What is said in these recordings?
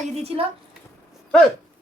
খাইয়ে দিয়েছিল।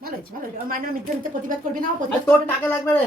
ভালো হয়েছে ভালো হয়েছে। মায়ের প্রতিবাদ করবি না প্রতিবাদ তোর লাগবে রে।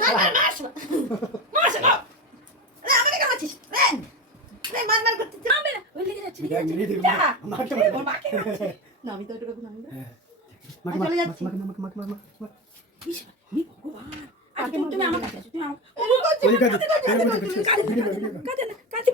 তুমি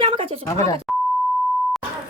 আমার কাছে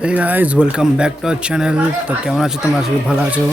এই guys welcome back to channel তো কেমন আছো তোমরা? সবাই ভালো আছো।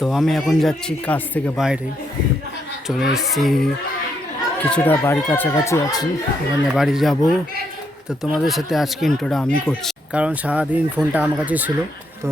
তো আমি এখন যাচ্ছি কাজ থেকে বাইরে। চলে এসেছি। কিছুটা বাড়ির কাছাকাছি আছি। ওখানে বাড়ি যাব। তো তোমাদের সাথে আজকে ইন্টোটা আমি করছি। কারণ সারাদিন ফোনটা আমার কাছে ছিল। তো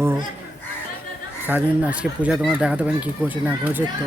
সারাদিন আজকে পূজা তোমরা দেখাতে পারিনি কী করছে, না করছে। তো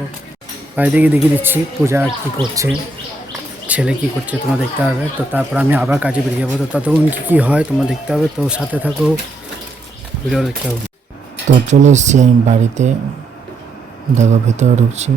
বাড়ি থেকে দেখিয়ে দিচ্ছি পূজা কী করছে, ছেলে কি করছে তোমরা দেখতে হবে। তো তারপর আমি আবার কাজে বেরিয়ে যাব। তো ততক্ষণ কী কী হয় তোমরা দেখতে হবে। তো সাথে থাকো। ভিডিও দেখতে হবে। তো চলে এসেছি আমি বাড়িতে। দেখো, ভেতরে ঢুকছি।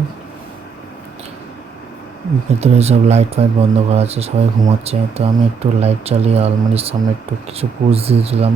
ভেতরে সব লাইট ফাইট বন্ধ করা আছে, সবাই ঘুমাচ্ছে। তো আমি একটু লাইট চালিয়ে আলমারির সামনে একটু কিছু পুষ দিয়েছিলাম,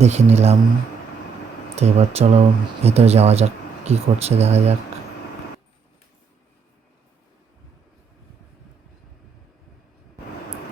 দেখে নিলাম। তো এবার চলো, ভেতরে যাওয়া যাক, কী করছে দেখা যাক।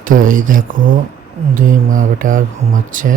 তো এই দেখো, দুই মা বেটা ঘুমাচ্ছে।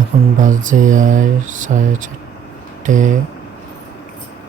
এখন বাজে যায় সাড়ে চারটে।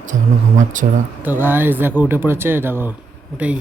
এখনও ঘুমাচ্ছে ওরা তো গাইস দেখো উঠে পড়েছে দেখো উঠেই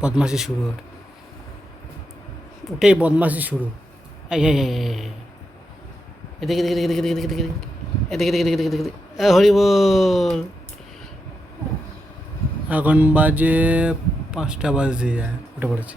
বদমাসি শুরু ওর উঠেই বদমাসি শুরু হরি বল এখন বাজে পাঁচটা বাজে যায় উঠে পড়েছে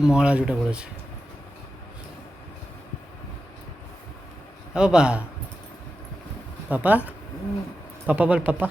মহারাজ উঠে পড়েছে বাবা পাপা Papa bol papa.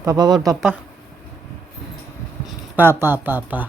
Papa bol papa. Papa papa.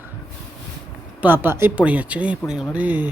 Papa, eh puri ya cerai, puri ya lari.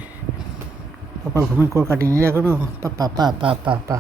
Papa kemarin kau kadin ini aku tuh. Papa papa papa papa.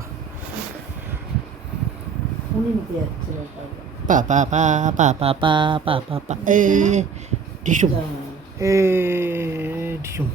Ini dia papa. Papa papa papa papa papa. Eh, disum. Eh, disum.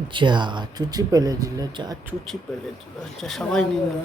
चुची पहले जिला चा चुची पहले जिला चा सवाई नहीं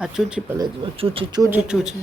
आ चुची पहले जिला चुची चुची चुची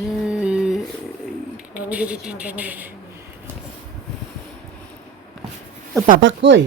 पापा कोई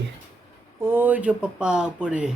ओए जो पापा ऊपरे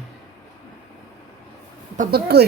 पापा कोई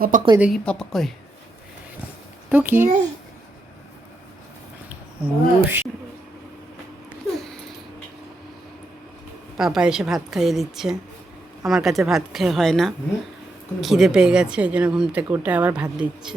पापा कोई देखी पापा कोई तो की Oh, shit. পাপা এসে ভাত খাইয়ে দিচ্ছে। আমার কাছে ভাত খেয়ে হয় না। খিদে পেয়ে গেছে এই জন্য ঘুম থেকে উঠে আবার ভাত দিচ্ছে।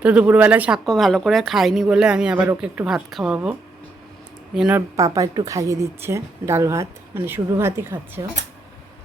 তো দুপুরবেলা সাক্ষ্য ভালো করে খাইনি বলে আমি আবার ওকে একটু ভাত খাওয়াবো। যেন পাপা একটু খাইয়ে দিচ্ছে ডাল ভাত। মানে শুধু ভাতই খাচ্ছে ও।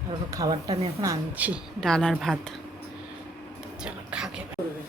আর ওর খাবারটা আমি এখন আনছি ডাল আর ভাত। খাকে করবে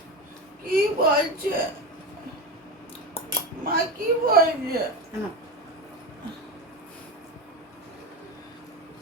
কি বলছে? মা কি বলছে?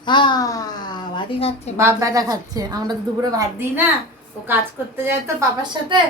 ভাতই খাচ্ছে বাপ বেটা খাচ্ছে। আমরা তো দুপুরে ভাত দিই না। ও কাজ করতে যায় তো পাপার সাথে।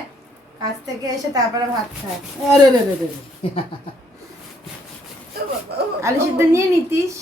কাজ থেকে এসে তারপরে ভাত খায়। আরে রে রে রে। আলু সিদ্ধ নিয়ে নিতিস?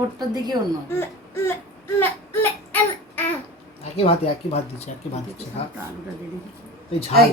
ওরটার দিকে অন্য। একই ভাতে একই ভাত দিচ্ছে একই ভাত দিচ্ছে আলুটা দিয়ে এই ঝাল।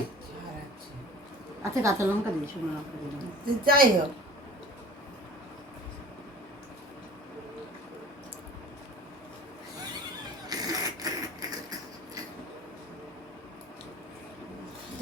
আচ্ছা কাঁচা লঙ্কা দিই শুকনো লঙ্কা দিয়ে দিবি। যাই হোক।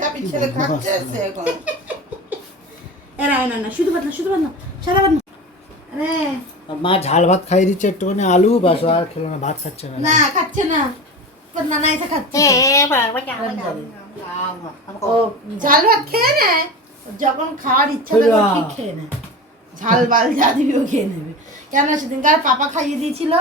যাবি ছেলে খাচ্ছে এখন। এ না না না শুধু ভাত না শুধু ভাত না সাদা ভাত না। আরে। মা ঝাল ভাত খাইয়ে দিচ্ছে একটুখানি আলু বাস আর খেলো না ভাত খাচ্ছে না। না খাচ্ছে না। তোর নানা এসে খাচ্ছে। ও ঝাল ভাত খেয়ে নেয়? যখন খাওয়ার ইচ্ছা থাকে ঠিক খেয়ে নেয়। ঝাল বাল যা দিবি ও খেয়ে নেবে। কেন সেদিনকার পাপা খাইয়ে দিয়েছিল?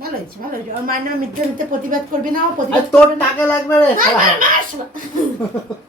ভালো হয়েছে ভালো হয়েছে। ওর মায়ের মিথ্যে মিথ্যে প্রতিবাদ করবি না ও প্রতিবাদ তোর টাকা লাগবে রে। না, না, মাস না।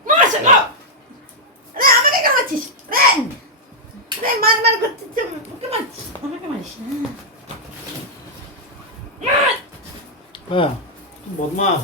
মাস না। রে, আমাকে কেন মারছিস? রে, রে, মার মার করছিস, ওকে মারছিস, আমাকে মারিস হ্যাঁ বদমাস।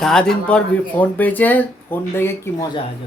সারাদিন পর ফোন পেয়েছে ফোন দেখে কি মজা আছে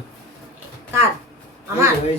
কার? আমার? যে,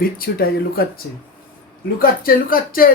বিচ্ছুটা লুকাচ্ছে। লুকাচ্ছে লুকাচ্ছে।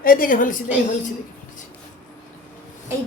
এই এই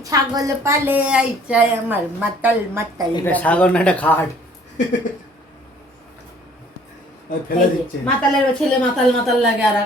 আমার মাতাল মাতাল এটা ছাগল না এটা খাট। ফেলে দিচ্ছে। মাতালের ছেলে মাতাল মাতাল লাগে আর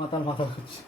মাতাল মাতাল করছে।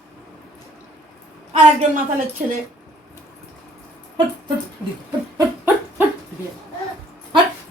আর একজন মাতালের ছেলে।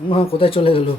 মা কোথায় চলে গেল?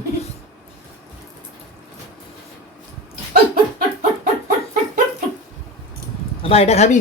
আবার এটা খাবি?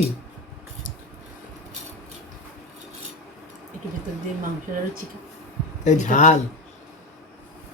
এই ঝাল।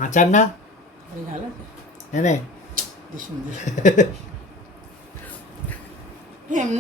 আচার না? এনে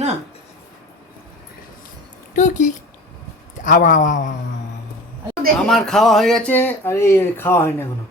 না টুকি আমার খাওয়া হয়ে গেছে আর এই খাওয়া হয়নি এখনও।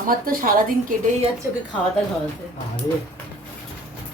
আমার তো সারাদিন কেটেই যাচ্ছে ওকে খাওয়াতে খাওয়াতে। আরে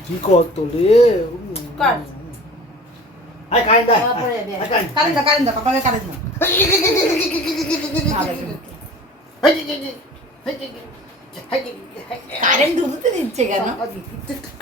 কি করতো রে? কাট। আয় কারেন্ট দে তারপরে দে। কারেন্ট। দাও, পাপাকে কারেন্ট দাও। কারেন্ট ঢুকতে দিচ্ছে কেন?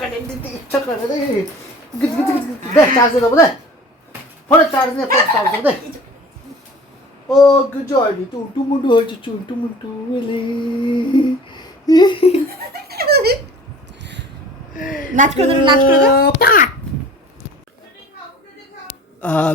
কারেন্ট দিতে ইচ্ছা করে রে। দে চার্জ দেবো দে ফোনে চার্জ নে ফোন চার্জ দে ও জয়নি তু টুমুটু হয়েছে চুন টুমুটু বলে নাচ করে দাও নাচ করে দাও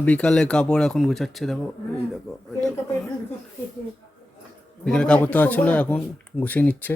বিকালে কাপড় এখন গুছাচ্ছে দেখো এই দেখো বিকালে কাপড় তো ছিল এখন গুছিয়ে নিচ্ছে।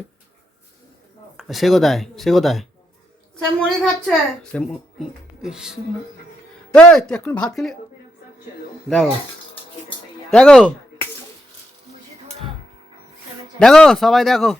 সে কোথায়? সে কোথায়? সে মুড়ি খাচ্ছে। সে এই এখন ভাত খেলি দেখো দেখো দেখো সবাই দেখো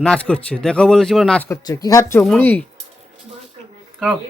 নাচ করছে দেখো বলেছি বলে নাচ করছে কি খাচ্ছ মুড়ি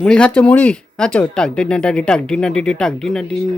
মুড়ি খাচ্ছ মুড়ি নাচো টাক ডিন টাক টাক ডিন ডিন টাক ডিন ডিন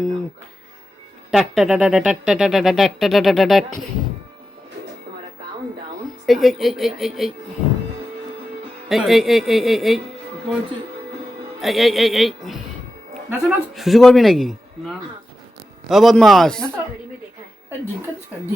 টাক টা টা টা টা টাক টা টা টা টা টাক টা টা টা টা টাক এই এই এই এই এই এই এই এই এই এই এই এই এই এই এই। শুশু করবি নাকি? ও বদমাস।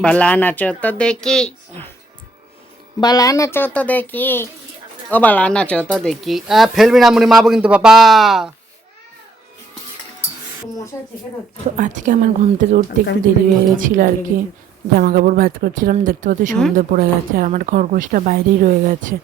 বালা নাচো তো দেখি। বালা নাচো তো দেখি। ও বালা নাচো তো দেখি। ফেলবি না মুনি মাবো কিন্তু বাবা। তো আজকে আমার ঘুম থেকে উঠতে একটু দেরি হয়ে গেছিল আর কি। জামা কাপড় ভাজ করছিলাম দেখতে পাচ্ছি সন্ধে পড়ে গেছে আর আমার খরগোশটা বাইরেই রয়ে গেছে।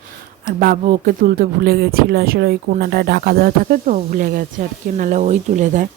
আর বাবু ওকে তুলতে ভুলে গেছিল আসলে ওই কোনাটা ঢাকা দেওয়া থাকে তো ভুলে গেছে আর কি নাহলে ওই তুলে দেয়।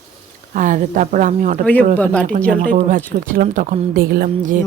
আর তারপর আমি হঠাৎ করে যখন জামা কাপড় ভাজ করছিলাম তখন দেখলাম যে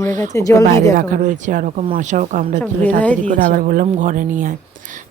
বাইরে রাখা রয়েছে আর ওকে মশাও কামড়াচ্ছিল তাড়াতাড়ি করে আবার বললাম ঘরে নিয়ে আয়।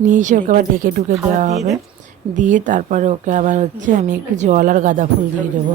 নিয়ে এসে ওকে আবার ঢেকে ঢুকে দেওয়া হবে। দিয়ে তারপরে ওকে আবার হচ্ছে আমি একটু জল আর গাঁদা ফুল দিয়ে দেবো।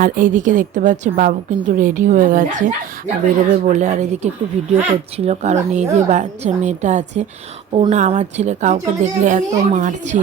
আর এইদিকে দেখতে পাচ্ছি বাবু কিন্তু রেডি হয়ে গেছে। বেরোবে বলে আর এদিকে একটু ভিডিও করছিল কারণ এই যে বাচ্চা মেয়েটা আছে, ও না আমার ছেলে কাউকে দেখলে এত মারছে,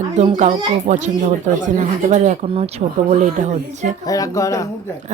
একদম কাউকেও পছন্দ করতে পারছে না। হতে পারে এখনও ছোট বলে এটা হচ্ছে।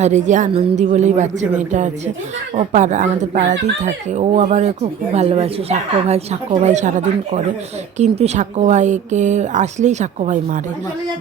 আর এই যে আনন্দি বলেই বাচ্চা মেয়েটা আছে। ও পাড়া, আমাদের পাড়াতেই থাকে। ও আবার খুব ভালোবাসে। সাক্ষ্য ভাই সাক্ষ্য ভাই সারাদিন করে। কিন্তু সাক্ষ্য ভাইকে আসলেই সাক্ষ্য ভাই মারে।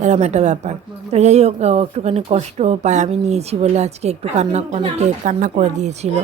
এরকম একটা ব্যাপার। তো যাই হোক ও একটুখানি কষ্ট পায় আমি নিয়েছি বলে আজকে একটু কান্না অনেকে কান্না করে দিয়েছিল।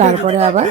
তারপরে আবার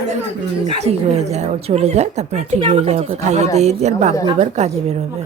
ঠিক হয়ে যায় ও চলে যায় তারপরে ঠিক হয়ে যায় ওকে খাইয়ে দিয়ে দিয়ে আর বাবু এবার কাজে বেরোবে।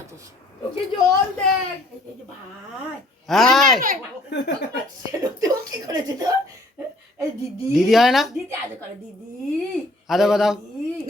দিদি। দিদি হয় না? দিদি আদর করে দিদি। আদা কথাও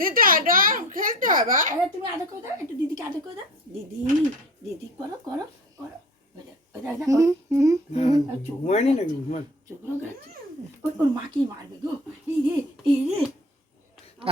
দিতে এটা খেলতে হবে তুমি আদর করে দাও একটু দিদিকে আদর করে দাও। দিদি দিদি করো করো করো।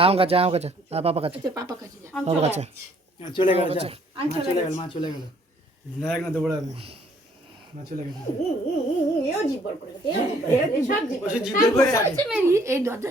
আম কাছে। আম কাছে। পাপা কাছে পাপা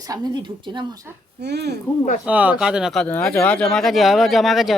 সামনে দিয়ে ঢুকছে না মশা? কাঁদে না কাঁদে না। আচ্ছা আচ্ছা মা কাছে মা কাছে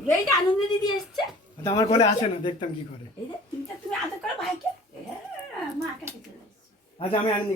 কাছে এই যে আনন্দ দিদি এসছে আমার কোলে আসে না দেখতাম কি করে। এই যে তুমি তুমি আদর করো ভাইকে। মা চলে আচ্ছা আমি আনন্দ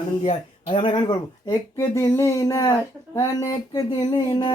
আনন্দ আজ আমরা গান করব। এক দিলি না অনেক দিলি না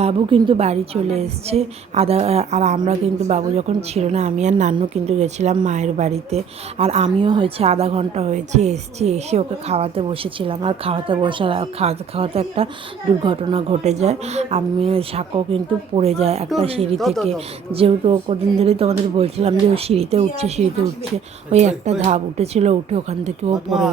বাবু কিন্তু বাড়ি চলে এসছে। আদা আর আমরা কিন্তু বাবু যখন ছিল না আমি আর নান্নু কিন্তু গেছিলাম মায়ের বাড়িতে। আর আমিও হয়েছে আধা ঘণ্টা হয়েছে এসছি এসে ওকে খাওয়াতে বসেছিলাম। আর খাওয়াতে বসার খাওয়াতে খাওয়াতে একটা দুর্ঘটনা ঘটে যায়। আমি সাঁকো কিন্তু পড়ে যায় একটা সিঁড়ি থেকে। যেহেতু ও কদিন ধরেই তোমাদের বলছিলাম যে ও সিঁড়িতে উঠছে সিঁড়িতে উঠছে ওই একটা ধাপ উঠেছিল উঠে ওখান থেকে ও পড়ে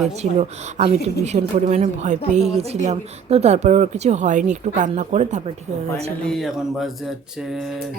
গেছিল। আমি তো ভীষণ পরিমাণে ভয় পেয়েই গেছিলাম। তো তারপরে ওর কিছু হয়নি একটু কান্না করে তারপরে ঠিক হয়ে ফাইনালি এখন বাজতে যাচ্ছে।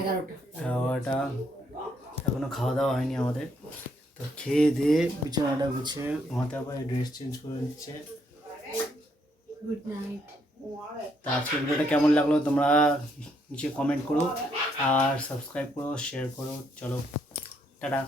এগারোটা। এখনও খাওয়া দাওয়া হয়নি আমাদের। তো খেয়ে দিয়ে বিছানাটা গুছিয়ে ঘুমাতে হবে ড্রেস চেঞ্জ করে নিচ্ছে। গুড নাইট তা আজকের ভিডিওটা কেমন লাগল তোমরা নিচে কমেন্ট করো। আর সাবস্ক্রাইব করো শেয়ার করো। চলো টাটা।